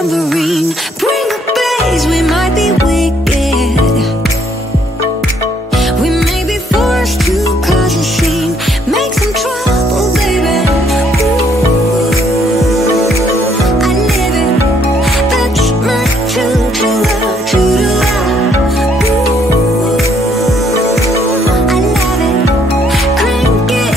tambourine.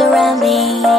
Around me.